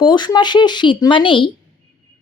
পৌষ মাসের শীত মানেই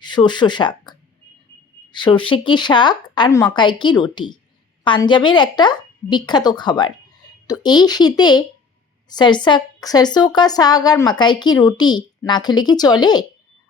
শস্য শাক। সর্ষে কি শাক আর মাকাই কি রুটি? পাঞ্জাবের একটা বিখ্যাত খাবার। তো এই শীতে সরসা সরষো কা শাক আর মাকাই কি রুটি না খেলে কি চলে?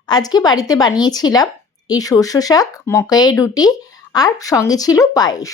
আজকে বাড়িতে বানিয়েছিলাম এই শস্য শাক মকাইয়ের রুটি আর সঙ্গে ছিল পায়েস।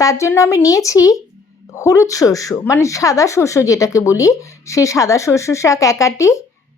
তার জন্য আমি নিয়েছি হলুদ শস্য মানে সাদা শস্য যেটাকে বলি সেই সাদা শস্য শাক একাটি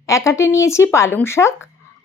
একাটি নিয়েছি পালং শাক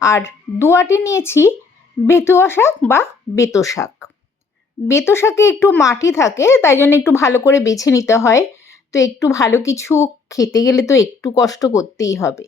আর দুয়াটি নিয়েছি বেতুয়া শাক বা বেতো শাক। বেতো শাকে একটু মাটি থাকে, তাই জন্য একটু ভালো করে বেছে নিতে হয়। তো একটু ভালো কিছু খেতে গেলে তো একটু কষ্ট করতেই হবে।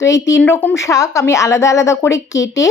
তো এই তিন রকম শাক আমি আলাদা আলাদা করে কেটে,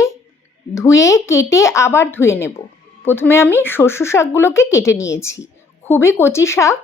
ধুয়ে, কেটে আবার ধুয়ে নেব। প্রথমে আমি শস্য শাকগুলোকে কেটে নিয়েছি। খুবই কচি শাক।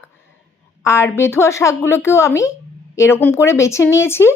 আর বেথুয়া শাকগুলোকেও আমি এরকম করে বেছে নিয়েছি।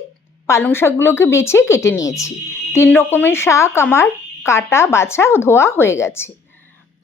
পালং শাকগুলোকে বেছে কেটে নিয়েছি। তিন রকমের শাক আমার কাটা, বাছা ধোয়া হয়ে গেছে।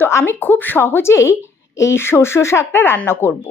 তো আমি খুব সহজেই এই শস্য শাকটা রান্না করব।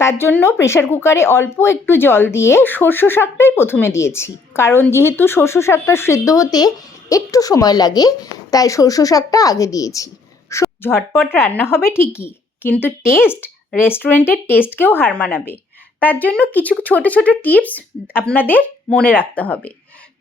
তার জন্য প্রেশার কুকারে অল্প একটু জল দিয়ে শস্য শাকটাই প্রথমে দিয়েছি। কারণ যেহেতু শস্য শাকটা সিদ্ধ হতে একটু সময় লাগে, তাই শস্য শাকটা আগে দিয়েছি। ঝটপট রান্না হবে ঠিকই, কিন্তু টেস্ট রেস্টুরেন্টের টেস্টকেও হার মানাবে। তার জন্য কিছু ছোট ছোট টিপস আপনাদের মনে রাখতে হবে।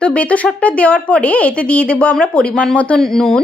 তো বেতো শাকটা দেওয়ার পরে এতে দিয়ে দেবো আমরা পরিমাণ মতো নুন,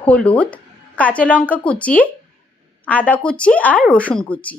হলুদ, কাঁচা লঙ্কা কুচি, আদা কুচি আর রসুন কুচি।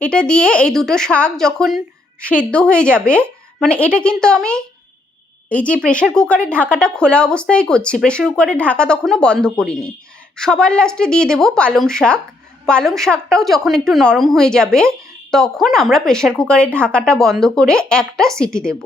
এটা দিয়ে এই দুটো শাক যখন সেদ্ধ হয়ে যাবে মানে এটা কিন্তু আমি এই যে প্রেশার কুকারের ঢাকাটা খোলা অবস্থায় করছি প্রেশার কুকারের ঢাকা তখনও বন্ধ করিনি। সবার লাস্টে দিয়ে দেবো পালং শাক। পালং শাকটাও যখন একটু নরম হয়ে যাবে তখন আমরা প্রেশার কুকারের ঢাকাটা বন্ধ করে একটা সিটি দেব।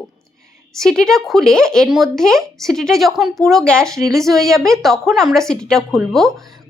সিটিটা খুলে এর মধ্যে সিটিটা যখন পুরো গ্যাস রিলিজ হয়ে যাবে, তখন আমরা সিটিটা খুলব।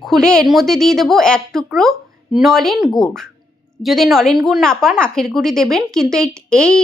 খুলে এর মধ্যে দিয়ে দেবো এক টুকরো নলেন গুড়। যদি নলেন গুড় না পান, আখের গুড়ি দেবেন, কিন্তু এই এই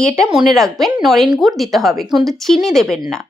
ইয়েটা মনে রাখবেন, নলেন গুড় দিতে হবে, কিন্তু চিনি দেবেন না।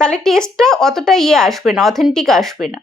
তাহলে টেস্টটা অতটা ইয়ে আসবে না অথেন্টিক আসবে না।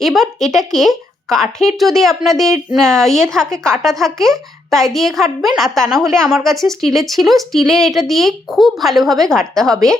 এবার এটাকে কাঠের যদি আপনাদের ইয়ে থাকে, কাটা থাকে তাই দিয়ে ঘাটবেন। আর তা না হলে আমার কাছে স্টিলের ছিল। স্টিলের এটা দিয়ে খুব ভালোভাবে ঘাটতে হবে।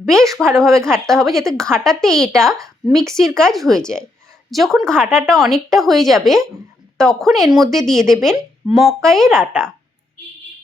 বেশ ভালোভাবে ঘাটতে হবে যাতে ঘাটাতে এটা মিক্সির কাজ হয়ে যায়। যখন ঘাটাটা অনেকটা হয়ে যাবে, তখন এর মধ্যে দিয়ে দেবেন মকাইয়ের আটা।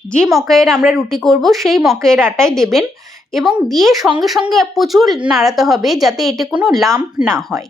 যে মকাইয়ের আমরা রুটি করব, সেই মকাইয়ের আটাই দেবেন এবং দিয়ে সঙ্গে সঙ্গে প্রচুর নাড়াতে হবে যাতে এতে কোনো লাম্প না হয়।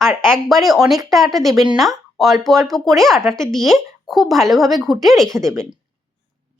আর একবারে অনেকটা আটা দেবেন না। অল্প অল্প করে আটাটা দিয়ে খুব ভালোভাবে ঘুটে রেখে দেবেন।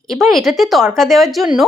এবার এটাতে তড়কা দেওয়ার জন্য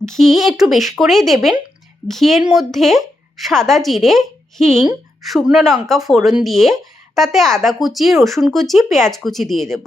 ঘি একটু বেশি করেই দেবেন। ঘিয়ের মধ্যে সাদা জিরে, হিং, শুকনো লঙ্কা ফোড়ন দিয়ে তাতে আদা কুচি, রসুন কুচি, পেঁয়াজ কুচি দিয়ে দেব।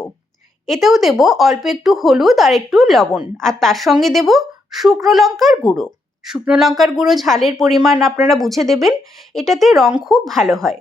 এতেও দেব অল্প একটু হলুদ আর একটু লবণ। আর তার সঙ্গে দেব শুকনো লঙ্কার গুঁড়ো। শুকনো লঙ্কার গুঁড়ো ঝালের পরিমাণ আপনারা বুঝে দেবেন, এটাতে রং খুব ভালো হয়।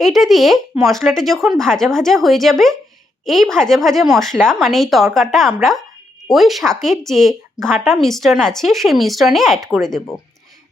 এটা দিয়ে মশলাটা যখন ভাজা ভাজা হয়ে যাবে এই ভাজা ভাজা মশলা মানে এই তরকাটা আমরা ওই শাকের যে ঘাটা মিশ্রণ আছে, সেই মিশ্রণে অ্যাড করে দেব।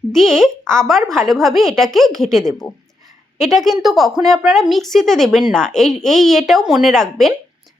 দিয়ে আবার ভালোভাবে এটাকে ঘেটে দেব। এটা কিন্তু কখনোই আপনারা মিক্সিতে দেবেন না। এই এই এটাও মনে রাখবেন,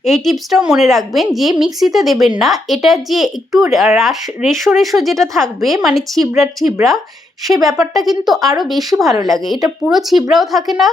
এই টিপসটাও মনে রাখবেন যে মিক্সিতে দেবেন না। এটা যে একটু রাস, রেশো রেশো যেটা থাকবে মানে ছিবড়া ছিবড়া, সে ব্যাপারটা কিন্তু আরও বেশি ভালো লাগে। এটা পুরো ছিবড়াও থাকে না,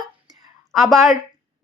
আবার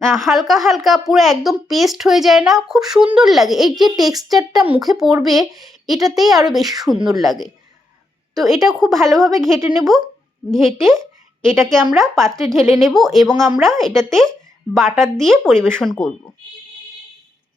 হালকা হালকা পুরো একদম পেস্ট হয়ে যায় না, খুব সুন্দর লাগে। এই যে টেক্সচারটা মুখে পড়বে, এটাতেই আরও বেশি সুন্দর লাগে। তো এটা খুব ভালোভাবে ঘেটে নেব। ঘেটে এটাকে আমরা পাত্রে ঢেলে নেব এবং আমরা এটাতে বাটার দিয়ে পরিবেশন করব।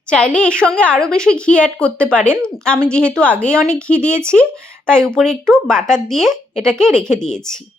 চাইলে এর সঙ্গে আরও বেশি ঘি অ্যাড করতে পারেন। আমি যেহেতু আগেই অনেক ঘি দিয়েছি, তাই উপরে একটু বাটার দিয়ে এটাকে রেখে দিয়েছি।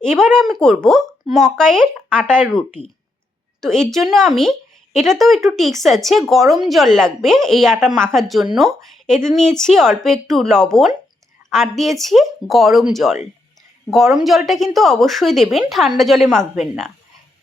এবার আমি করব মকায়ের আটার রুটি। তো এর জন্য আমি, এটাতেও একটু টিক্স আছে, গরম জল লাগবে এই আটা মাখার জন্য। এতে নিয়েছি অল্প একটু লবণ আর দিয়েছি গরম জল। গরম জলটা কিন্তু অবশ্যই দেবেন, ঠান্ডা জলে মাখবেন না।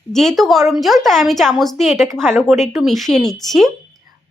যেহেতু গরম জল, তাই আমি চামচ দিয়ে এটাকে ভালো করে একটু মিশিয়ে নিচ্ছি।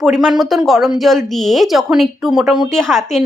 পরিমাণ মতন গরম জল দিয়ে যখন একটু মোটামুটি হাতে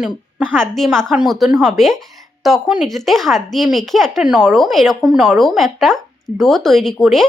হাত দিয়ে মাখার মতন হবে, তখন এটাতে হাত দিয়ে মেখে একটা নরম, এরকম নরম একটা ডো তৈরি করে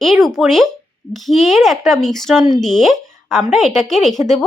এর উপরে ঘিয়ের একটা মিশ্রণ দিয়ে আমরা এটাকে রেখে দেব।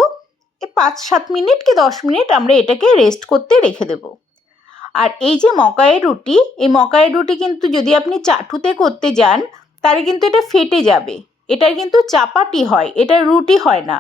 পাঁচ সাত মিনিট কি দশ মিনিট আমরা এটাকে রেস্ট করতে রেখে দেব। আর এই যে মকাইয়ের রুটি, এই মকাইয়ের রুটি কিন্তু যদি আপনি চাটুতে করতে যান, তাহলে কিন্তু এটা ফেটে যাবে। এটার কিন্তু চাপাটি হয়, এটা রুটি হয় না।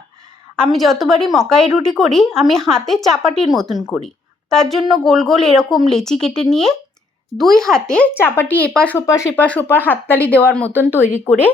আমি যতবারই মকাইয়ের রুটি করি, আমি হাতে চাপাটির মতন করি। তার জন্য গোল গোল এরকম লেচি কেটে নিয়ে দুই হাতে চাপাটি এপাশ ওপাশ এপাশ ওপাশ হাততালি দেওয়ার মতন তৈরি করে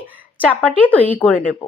চাপাটি তৈরি করে নেব।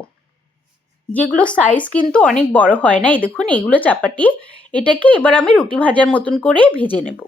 যেগুলো সাইজ কিন্তু অনেক বড় হয় না, এই দেখুন এইগুলো চাপাটি। এটাকে এবার আমি রুটি ভাজার মতন করে ভেজে নেব।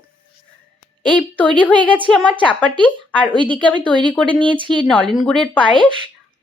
এই তৈরি হয়ে গেছে আমার চাপাটি, আর ওইদিকে আমি তৈরি করে নিয়েছি নলেন গুড়ের পায়েস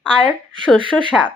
আর শস্য শাক।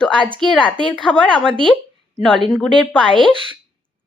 তো আজকে রাতের খাবার আমাদের নলেন গুড়ের পায়েস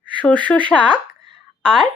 শস্য শাক আর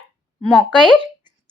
মকাইয়ের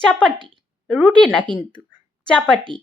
চাপাটি। রুটি না কিন্তু, চাপাটি।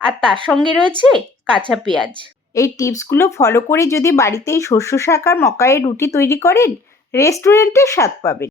আর তার সঙ্গে রয়েছে কাঁচা পেঁয়াজ। এই টিপসগুলো ফলো করে যদি বাড়িতেই শস্য শাক আর মকাইয়ের রুটি তৈরি করেন রেস্টুরেন্টের স্বাদ পাবেন।